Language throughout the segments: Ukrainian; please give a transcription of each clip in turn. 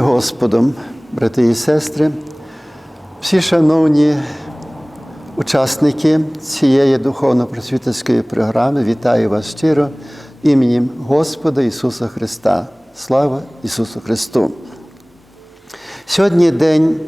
Господом, брати і сестри, всі шановні учасники цієї духовно-просвітницької програми, вітаю вас щиро іменем Господа Ісуса Христа. Слава Ісусу Христу! Сьогодні день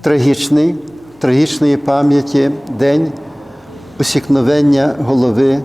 трагічний, трагічної пам'яті, день усікновення голови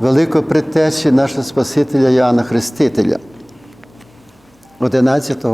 великого предтечі нашого Спасителя Іоанна Хрестителя. 11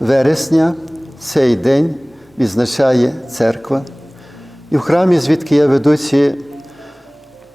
вересня цей день відзначає церква. І в храмі, звідки я веду ці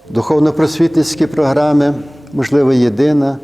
духовно-просвітницькі програми, можливо, єдина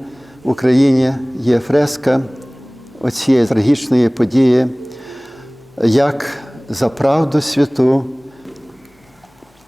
в Україні є фреска оцієї трагічної події, як за правду святу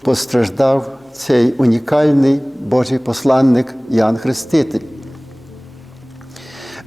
постраждав цей унікальний Божий посланник Ян Хреститель.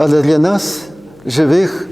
Але для нас, живих,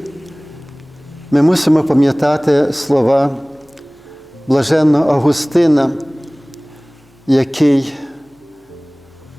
ми мусимо пам'ятати слова блаженного Августина, який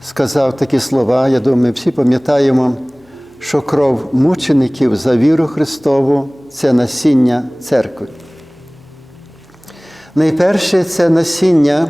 сказав такі слова, я думаю, ми всі пам'ятаємо, що кров мучеників за віру Христову це насіння церкви. Найперше це насіння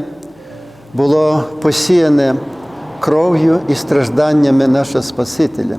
було посіяне кров'ю і стражданнями нашого Спасителя.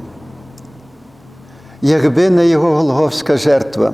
Якби не його Голговська жертва,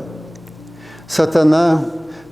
сатана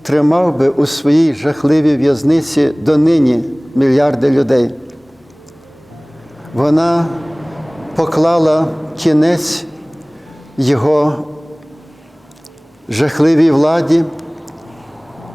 тримав би у своїй жахливій в'язниці донині мільярди людей. Вона поклала кінець його жахливій владі,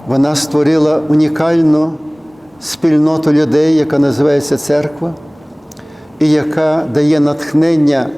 вона створила унікальну спільноту людей, яка називається церква, і яка дає натхнення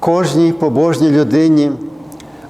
кожній побожній людині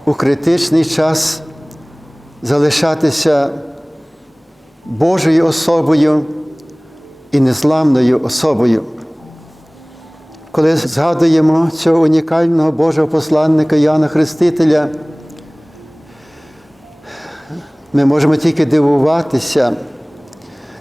у критичний час залишатися Божою особою і незламною особою. Коли згадуємо цього унікального Божого посланника Яна Хрестителя, ми можемо тільки дивуватися,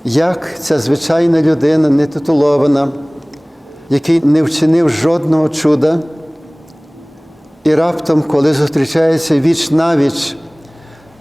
як ця звичайна людина нетитулована, який не вчинив жодного чуда, і раптом, коли зустрічається віч навіч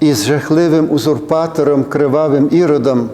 із жахливим узурпатором, кривавим іродом,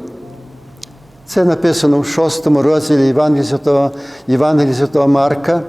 це написано в шостому розділі Євангелія Святого, Євангелія Святого Марка.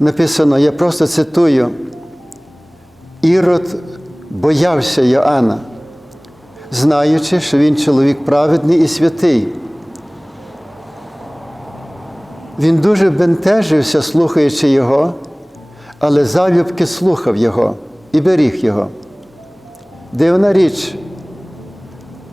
Написано, я просто цитую, Ірод боявся Йоанна, знаючи, що він чоловік праведний і святий. Він дуже бентежився, слухаючи його, але залюбки слухав його і беріг його. Дивна річ,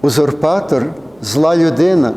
узурпатор, зла людина,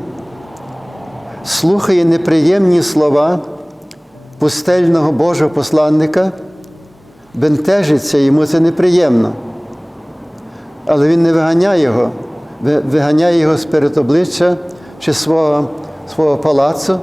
слухає неприємні слова пустельного Божого посланника, бентежиться, йому це неприємно. Але він не виганяє його, виганяє його з перед обличчя чи свого, свого палацу,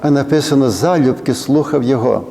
а написано залюбки слухав його.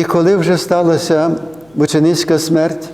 І коли вже сталася мученицька смерть,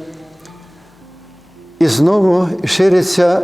і знову шириться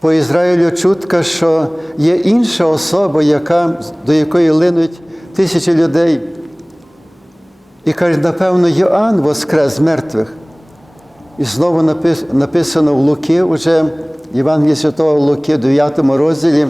по Ізраїлю чутка, що є інша особа, яка, до якої линуть тисячі людей. І каже, напевно, Йоанн воскрес з мертвих. І знову написано в Луки, уже Євангелії Святого Луки, в 9 розділі,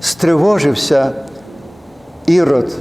стривожився Ірод.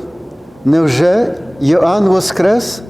Невже Йоанн воскрес?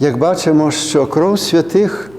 Як бачимо, що кров святих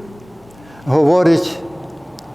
говорить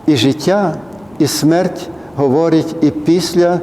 і життя, і смерть говорить і після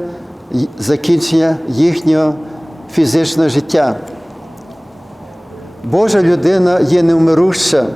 закінчення їхнього фізичного життя. Божа людина є невмируща,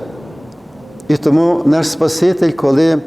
і тому наш Спаситель, коли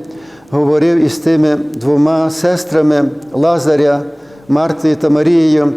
говорив із тими двома сестрами Лазаря, Мартою та Марією,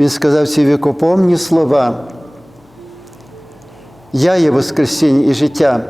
він сказав ці вікопомні слова. Я є Воскресіння і життя,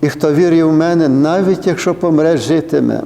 і хто вірує в мене, навіть якщо помре, житиме.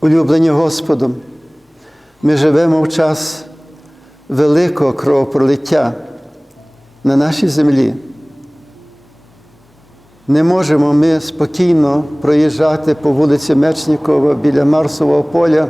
Улюблені Господом, ми живемо в час великого кровопролиття на нашій землі. Не можемо ми спокійно проїжджати по вулиці Мечнікова біля Марсового поля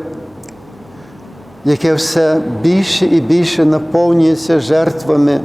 яке все більше і більше наповнюється жертвами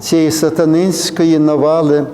цієї сатанинської навали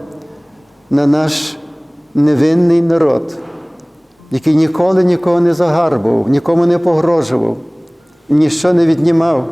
на наш невинний народ, який ніколи нікого не загарбував, нікому не погрожував, ніщо не віднімав.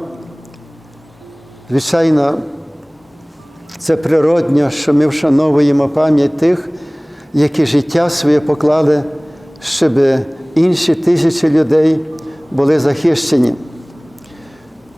Звичайно, це природньо, що ми вшановуємо пам'ять тих, які життя своє поклали, щоб інші тисячі людей були захищені.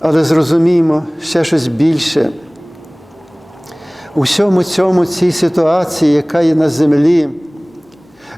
Але зрозуміємо ще щось більше. У всьому цьому цій ситуації, яка є на землі,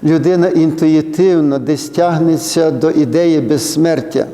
людина інтуїтивно десь тягнеться до ідеї безсмертя.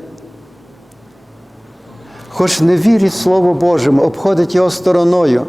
Хоч не вірить Слову Божому, обходить його стороною.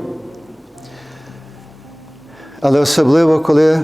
Але особливо, коли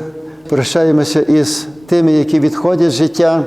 прощаємося із тими, які відходять з життя,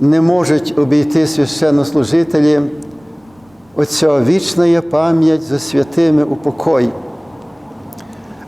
не можуть обійти священнослужителі оця вічна є пам'ять за святими упокой.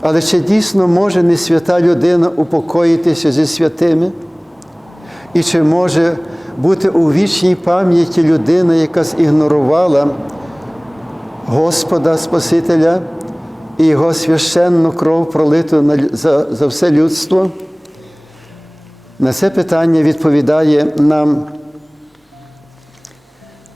Але чи дійсно може не свята людина упокоїтися зі святими? І чи може бути у вічній пам'яті людина, яка зігнорувала Господа Спасителя і Його священну кров пролиту за, за все людство? На це питання відповідає нам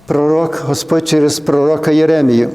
пророк Господь через пророка Єремію.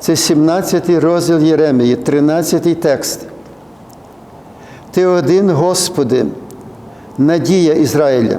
Це 17 й розділ Єремії, 13 текст. Ти один, Господи, надія Ізраїля.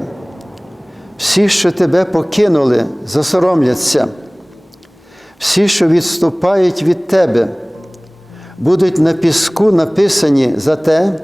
Всі, що тебе покинули, засоромляться, всі, що відступають від тебе, будуть на піску написані за те,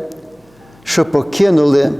що покинули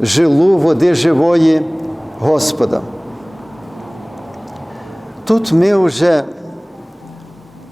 жилу води живої Господа. Тут ми вже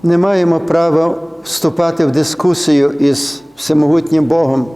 не маємо права вступати в дискусію із всемогутнім Богом.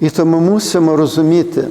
І тому мусимо розуміти,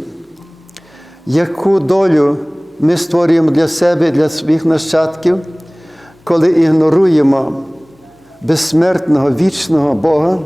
яку долю ми створюємо для себе для своїх нащадків, коли ігноруємо безсмертного вічного Бога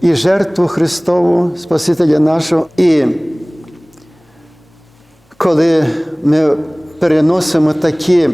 і жертву Христову, Спасителя нашого. І коли ми переносимо такі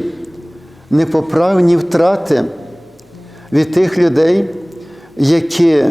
непоправні втрати від тих людей, які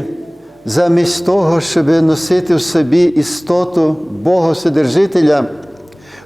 замість того, щоб носити в собі істоту Бога Вседержителя,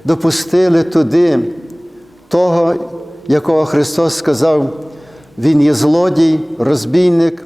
допустили туди того, якого Христос сказав, Він є злодій, розбійник,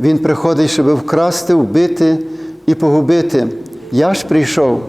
Він приходить, щоб вкрасти, вбити і погубити. Я ж прийшов,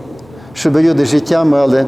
щоб люди життя мали,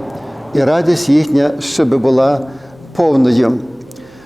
і радість їхня, щоб була повною.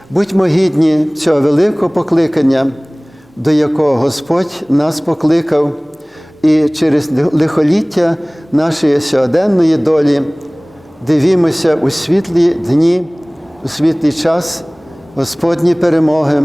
Будьмо гідні цього великого покликання, до якого Господь нас покликав, і через лихоліття нашої сьогоденної долі дивімося у світлі дні, у світлий час Господні перемоги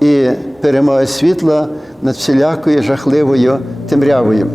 і перемога світла над всілякою жахливою темрявою.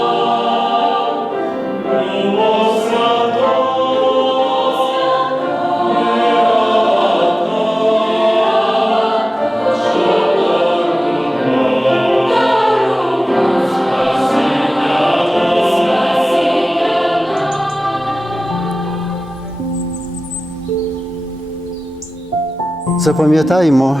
Запам'ятаємо,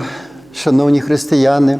шановні християни,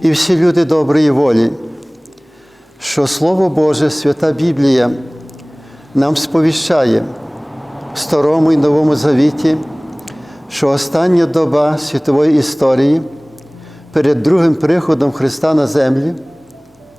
і всі люди доброї волі, що Слово Боже, Свята Біблія нам сповіщає в Старому і Новому Завіті, що остання доба світової історії перед другим приходом Христа на землі,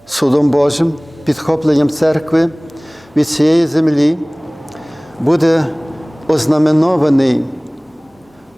судом Божим, підхопленням церкви від цієї землі, буде ознаменований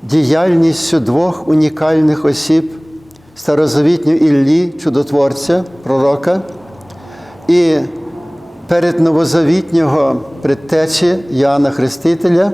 діяльністю двох унікальних осіб старозавітнього Іллі, чудотворця, пророка, і перед новозавітнього предтечі Яна Хрестителя,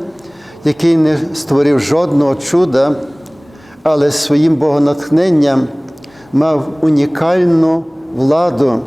який не створив жодного чуда, але своїм богонатхненням мав унікальну владу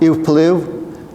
і вплив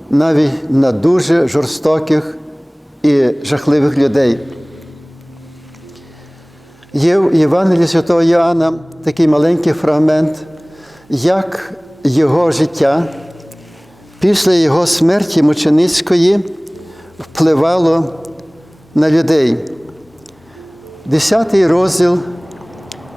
навіть на дуже жорстоких і жахливих людей. Є в Євангелії Святого Іоанна такий маленький фрагмент, як його життя після його смерті мученицької впливало на людей. Десятий розділ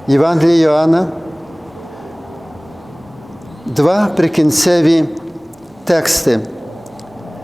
Євангелія Іоанна, два прикінцеві тексти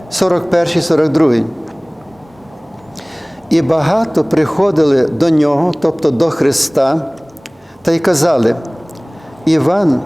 41 42. І багато приходили до нього, тобто до Христа, та й казали, Іван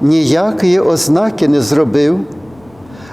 ніякої ознаки не зробив,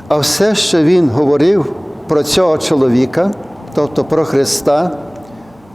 а все, що він говорив про цього чоловіка, тобто про Христа,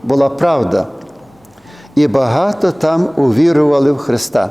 була правда. І багато там увірували в Христа.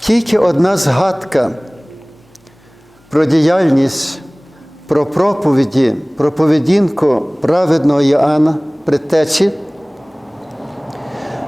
Тільки одна згадка про діяльність про проповіді, про поведінку праведного Іоанна предтечі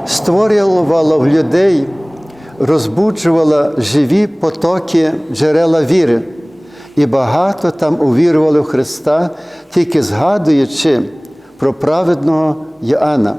створювала в людей, розбуджувала живі потоки джерела віри. І багато там увірували в Христа, тільки згадуючи про праведного Іоанна.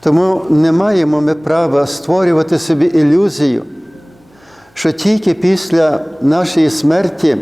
Тому не маємо ми права створювати собі ілюзію, що тільки після нашої смерті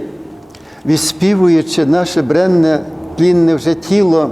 відспівуючи наше бренне, тлінне вже тіло,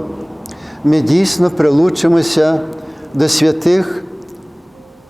ми дійсно прилучимося до святих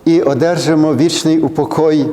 і одержимо вічний упокой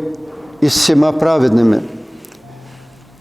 із всіма праведними.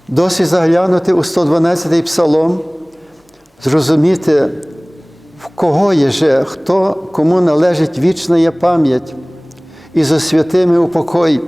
Досить заглянути у 112-й псалом, зрозуміти, в кого є же, хто кому належить вічна є пам'ять і за святими упокой.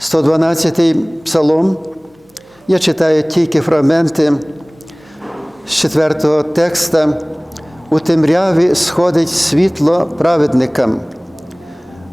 112-й псалом. Я читаю тільки фрагменти з четвертого текста. У темряві сходить світло праведникам.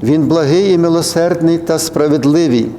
Він благий і милосердний та справедливий,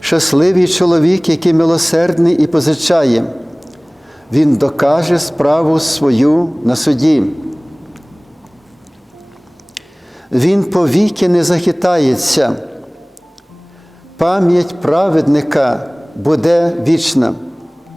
щасливий чоловік, який милосердний і позичає. Він докаже справу свою на суді. Він повіки не захитається. Пам'ять праведника буде вічна.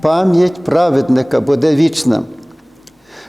Пам'ять праведника буде вічна.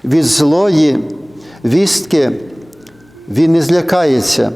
Від злої вістки він не злякається,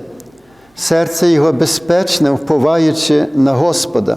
серце його безпечне, вповаючи на Господа.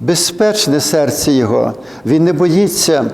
Безпечне серце його, він не боїться,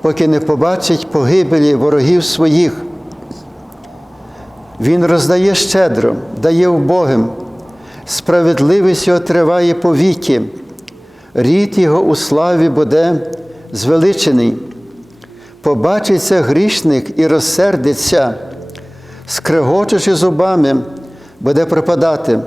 поки не побачить погибелі ворогів своїх. Він роздає щедро, дає убогим, справедливість його триває повіки рід його у славі буде звеличений. Побачиться грішник і розсердиться, скрегочучи зубами, буде пропадати,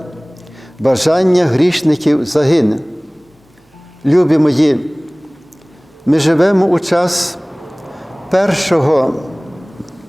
бажання грішників загине. Любі мої, ми живемо у час першого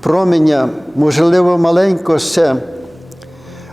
променя, можливо, маленького ще,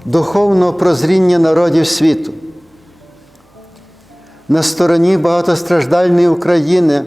духовного прозріння народів світу на стороні багатостраждальної України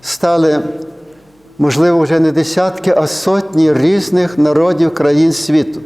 стали, можливо, вже не десятки, а сотні різних народів країн світу.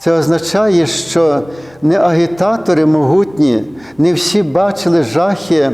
Це означає, що не агітатори могутні, не всі бачили жахи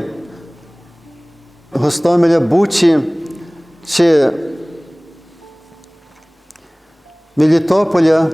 Гостомеля Бучі чи Мелітополя,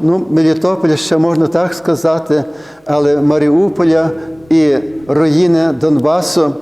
ну, Мелітополя ще можна так сказати, але Маріуполя і руїни Донбасу.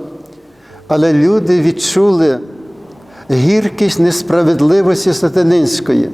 Але люди відчули гіркість несправедливості сатанинської,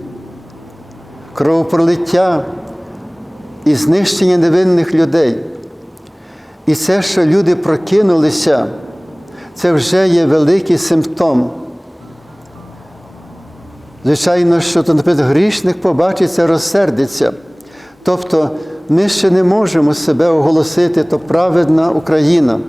кровопролиття і знищення невинних людей. І це, що люди прокинулися, це вже є великий симптом. Звичайно, що грішник побачиться, розсердиться. Тобто ми ще не можемо себе оголосити, то праведна Україна.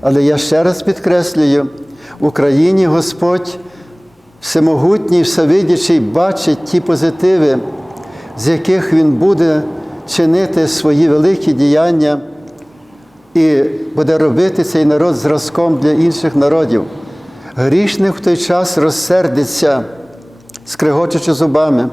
Але я ще раз підкреслюю, в Україні Господь всемогутній, всевидячий, бачить ті позитиви, з яких Він буде чинити свої великі діяння і буде робити цей народ зразком для інших народів. Грішник в той час розсердиться, скригочучи зубами.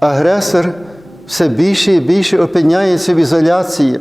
Агресор все більше і більше опиняється в ізоляції.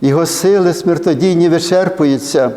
Його сили смертодійні вичерпуються.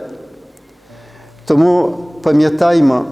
Тому пам'ятаймо,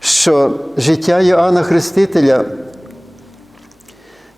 що життя Йоанна Хрестителя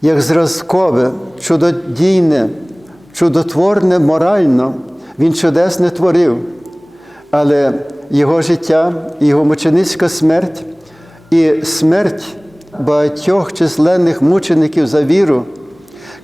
як зразкове, чудодійне, чудотворне морально, він чудесне творив, але його життя, його мученицька смерть і смерть багатьох численних мучеників за віру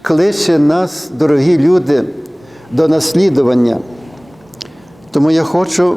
кличе нас, дорогі люди, до наслідування. Тому я хочу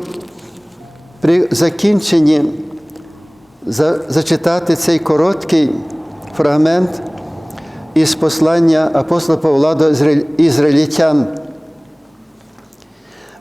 при закінченні за- зачитати цей короткий фрагмент із послання апостола Павла до ізраїль- ізраїльтян.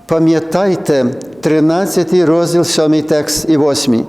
Пам'ятайте 13 розділ, 7 текст і 8.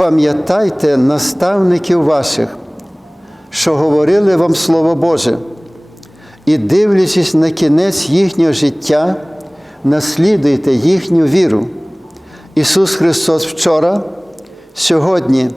Пам'ятайте наставників ваших, що говорили вам Слово Боже, і дивлячись на кінець їхнього життя, наслідуйте їхню віру. Ісус Христос вчора, сьогодні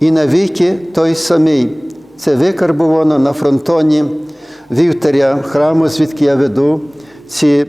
і навіки той самий. Це викарбовано на фронтоні вівтаря храму, звідки я веду ці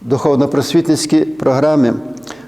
духовно-просвітницькі програми.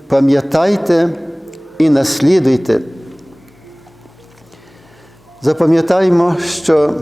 Пам'ятайте і наслідуйте. Запам'ятаймо, що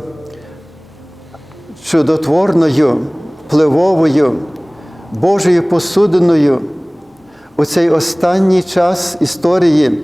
чудотворною, впливовою, Божою посудиною у цей останній час історії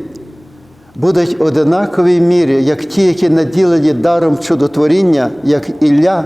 будуть одинаковій мірі, як ті, які наділені даром чудотворіння, як Ілля,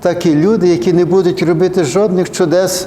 так і люди, які не будуть робити жодних чудес.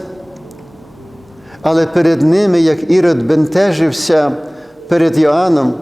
Але перед ними, як Ірод бентежився перед Йоанном,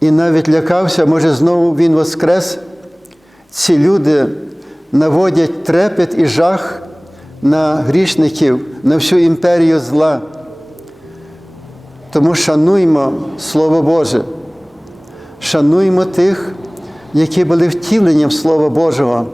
і навіть лякався, може, знову він воскрес. Ці люди наводять трепет і жах на грішників, на всю імперію зла. Тому шануймо Слово Боже, шануймо тих, які були втіленням Слова Божого.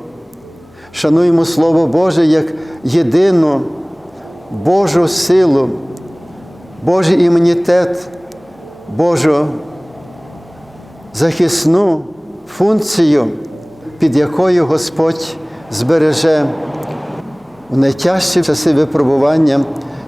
Шануємо Слово Боже як єдину Божу силу, Божий імунітет, Божу захисну функцію, під якою Господь збереже в найтяжчі часи випробування,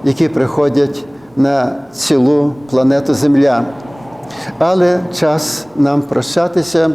які приходять на цілу планету Земля. Але час нам прощатися,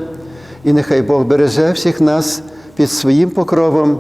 і нехай Бог береже всіх нас під своїм покровом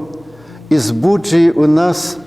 і збуджує у нас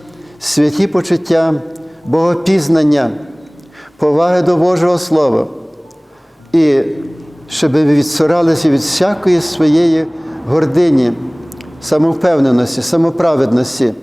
святі почуття, богопізнання, поваги до Божого Слова, і щоб ми відсуралися від всякої своєї гордині, самовпевненості, самоправедності,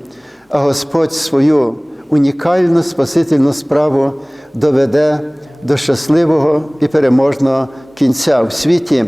а Господь свою унікальну спасительну справу доведе до щасливого і переможного кінця в світі,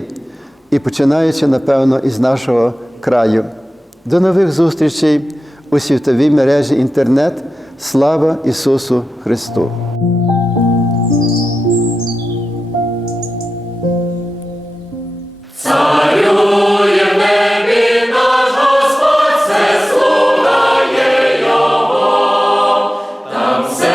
і починаючи, напевно, із нашого краю. До нових зустрічей у світовій мережі інтернет. Слава Ісусу Христу!